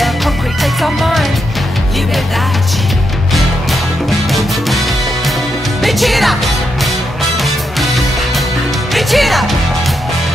É yeah, concrete takes é our mind. Liberdade. Mentira! Mentira!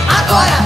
Agora!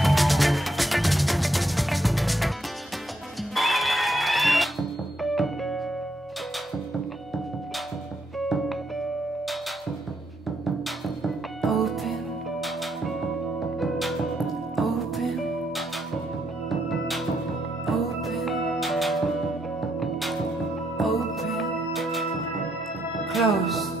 close.